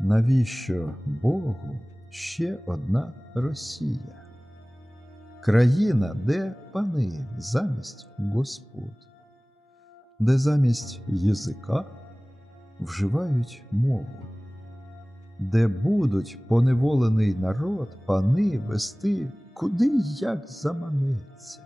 Навіщо Богу ще одна Росія? Країна, де пани замість Господ, де замість язика вживають мову, де будуть поневолений народ пани вести куди як заманеться,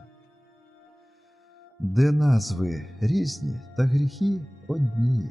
де назви різні та гріхи одні,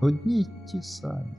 одні ті самі.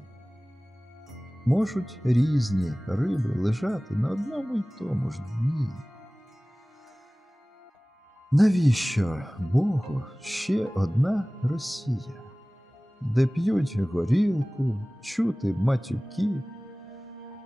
Можуть різні риби лежати на одному й тому ж дні. Навіщо Богу ще одна Росія, де п'ють горілку, чути матюки,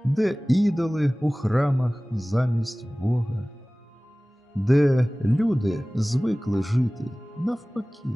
де ідоли у храмах замість Бога, де люди звикли жити навпаки,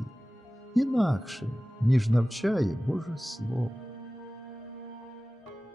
інакше, ніж навчає Боже Слово?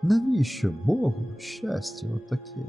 Навіщо Богу щастя отаке?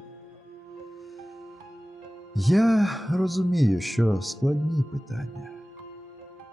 Я розумію, що складні питання,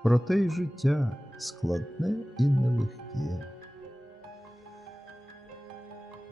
проте й життя складне і нелегке.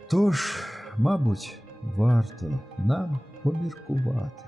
Тож, мабуть, варто нам поміркувати,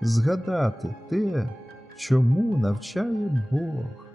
згадати те, чому навчає Бог.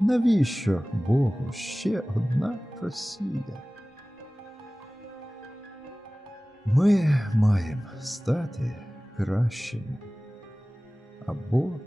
Навіщо Богу ще одна Росія? Ми маємо стати кращими або